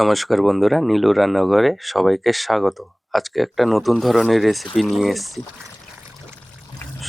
নমস্কার বন্ধুরা, নীলু রান্নাঘরে সবাইকে স্বাগত। আজকে একটা নতুন ধরনের রেসিপি নিয়ে এসেছি।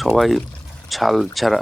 সবাই ছাল ছাড়া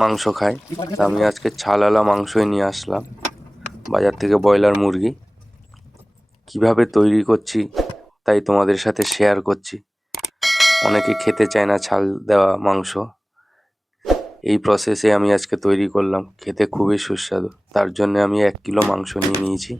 মাংস খায়, তা আমি আজকে ছালওয়ালা মাংসই নিয়ে আসলাম, বাজার থেকে ব্রয়লার মুরগি। কীভাবে তৈরি করছি, তাই তোমাদের সাথে শেয়ার করছি। অনেকে খেতে চায় না ছাল দেওয়া মাংস। এই প্রসেসে আমি আজকে তৈরি করলাম, খেতে খুবই সুস্বাদু। তার জন্য আমি এক কিলো মাংস নিয়ে নিয়েছি।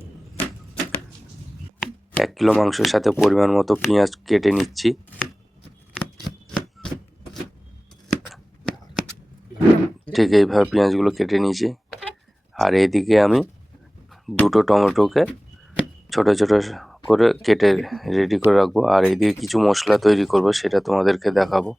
এক কিলো মাংসের সাথে পরিমাণ মতো পেঁয়াজ কেটে নিচ্ছি। ঠিক এইভাবে পেঁয়াজগুলো কেটে নিয়েছি। আর এদিকে আমি দুটো টমেটোকে ছোট ছোট করে কেটে রেডি করে রাখব। আর এদিকে কিছু মশলা তৈরি করব, সেটা তোমাদেরকে দেখাবো।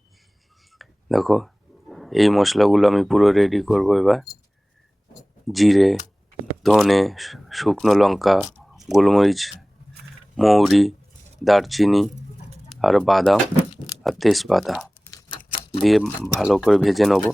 দেখো, এই মশলাগুলো আমি পুরো রেডি করব এবার। জিরে, ধনে, শুকনো লঙ্কা, গোলমরিচ মৌরি, দারচিনি আর বাদাম আর তেজপাতা দিয়ে ভালো করে ভেজে নেব।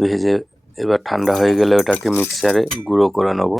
ভেজে এবার ঠান্ডা হয়ে গেলে ওটাকে মিক্সারে গুঁড়ো করে নেব।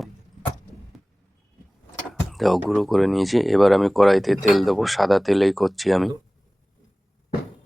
দেখো, গুঁড়ো করে নিয়েছি। এবার আমি কড়াইতে তেল দেবো। সাদা তেলেই করছি আমি।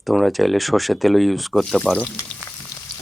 তোমরা চাইলে সর্ষের তেলও ইউজ করতে পারো।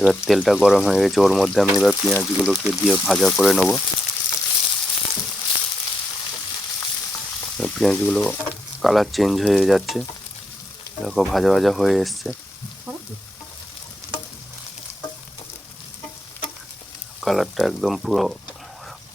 এবার তেলটা গরম হয়ে গেছে। ওর মধ্যে আমি এবার পেঁয়াজগুলোকে দিয়ে ভাজা করে নেব। পেঁয়াজগুলো কালার চেঞ্জ হয়ে যাচ্ছে। দেখো, ভাজা ভাজা হয়ে এসছে। কালারটা একদম পুরো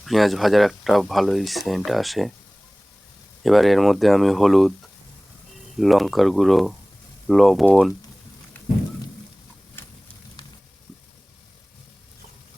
পেঁয়াজ ভাজার একটা ভালোই সেন্ট আসে। এবার এর মধ্যে আমি হলুদ, লঙ্কার গুঁড়ো, লবণ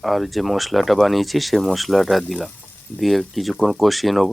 আর যে মশলাটা বানিয়েছি, সেই মশলাটা দিলাম। দিয়ে কিছুক্ষণ কষিয়ে নেব।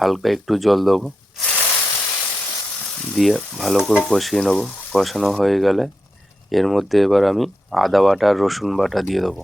হালকা একটু জল দেবো। দিয়ে ভালো করে কষিয়ে নেব। কষানো হয়ে গেলে এর মধ্যে এবার আমি আদা বাটা, রসুন বাটা দিয়ে দেবো।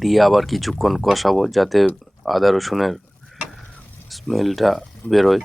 দিয়ে আবার কিছুক্ষণ কষাবো যাতে আদা, রসুনের স্মেলটা বেরোয়।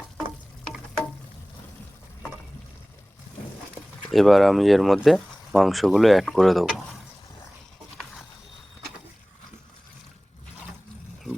এবার আমি এর মধ্যে মাংসগুলো অ্যাড করে দেবো।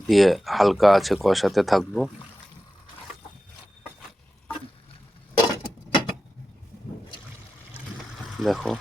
দিয়ে হালকা আছে, কষাতে থাকব। দেখো।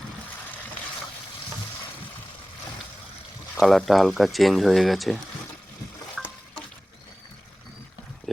কালারটা হালকা চেঞ্জ হয়ে গেছে।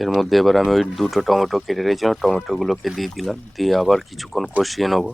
এর মধ্যে এবার আমি ওই দুটো টমেটো কেটে রেখেছিলাম, টমেটোগুলোকে দিয়ে দিলাম, দিয়ে আবার কিছুক্ষণ কষিয়ে নেব।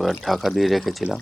এবার ঢাকা দিয়ে রেখেছিলাম।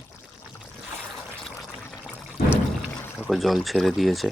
তারপর জল ছেড়ে দিয়েছে।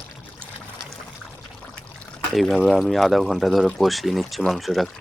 এইভাবে আমি আধা ঘণ্টা ধরে কষিয়ে নিচ্ছি মাংসটাকে।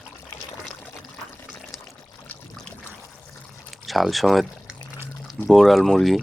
ছাল সমেত বোরাল মুরগি।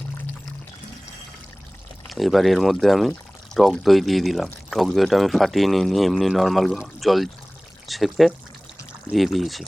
এবার এর মধ্যে আমি টক দই দিয়ে দিলাম। টক দইটা আমি ফাটিয়ে নিয়ে এমনি নর্মাল জল ছেঁকে দিয়ে দিয়েছি।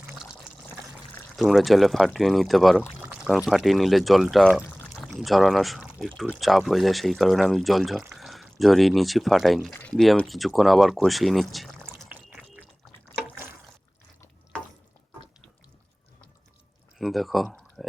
তোমরা চাইলে ফাটিয়ে নিতে পারো। কারণ ফাটিয়ে নিলে জলটা ঝরানোর একটু চাপ হয়ে যায়, সেই কারণে আমি জল ঝরিয়ে নিচ্ছি ফাটাইনি। দিয়ে আমি কিছুক্ষণ আবার কষিয়ে নিচ্ছি। দেখো,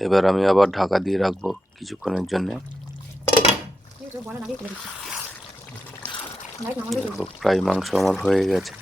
এবার আমি আবার ঢাকা দিয়ে রাখব কিছুক্ষণের জন্য। প্রায় মাংস আমার হয়ে গেছে।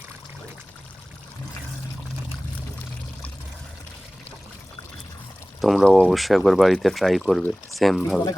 তোমরাও অবশ্যই একবার বাড়িতে ট্রাই করবে সেমভাবে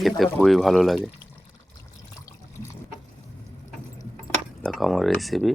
খেতে খুবই ভালো লাগে। দেখো আমার রেসিপি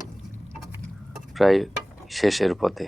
প্রায় শেষের পথে।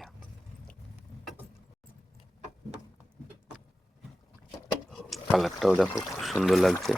কালারটাও দেখো খুব সুন্দর লাগছে।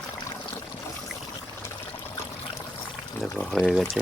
দেখো, হয়ে গেছে।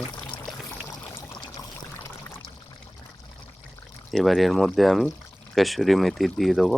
এবার এর মধ্যে আমি কেশরি মেথি দিয়ে দেবো।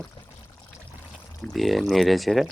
দিয়ে নেড়ে ছেড়ে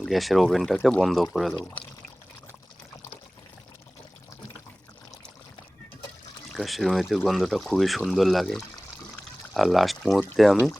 গ্যাসের ওভেনটাকে বন্ধ করে দেবো। গ্যাসের মেথির গন্ধটা খুবই সুন্দর লাগে। আর লাস্ট মুহূর্তে আমি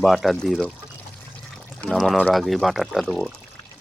বাটার দিয়ে দেবো। নামানোর আগেই বাটারটা দেবো।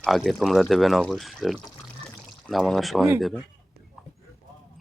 আগে তোমরা দেবে না অবশ্যই। নামানোর সময় দেবে।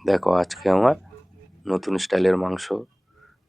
দেখো আজকে আমার নতুন স্টাইলের মাংস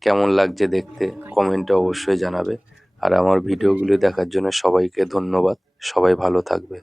কেমন লাগছে দেখতে? কমেন্টে অবশ্যই জানাবে। আর আমার ভিডিও গুলি দেখার জন্য সবাইকে ধন্যবাদ। সবাই ভালো থাকবে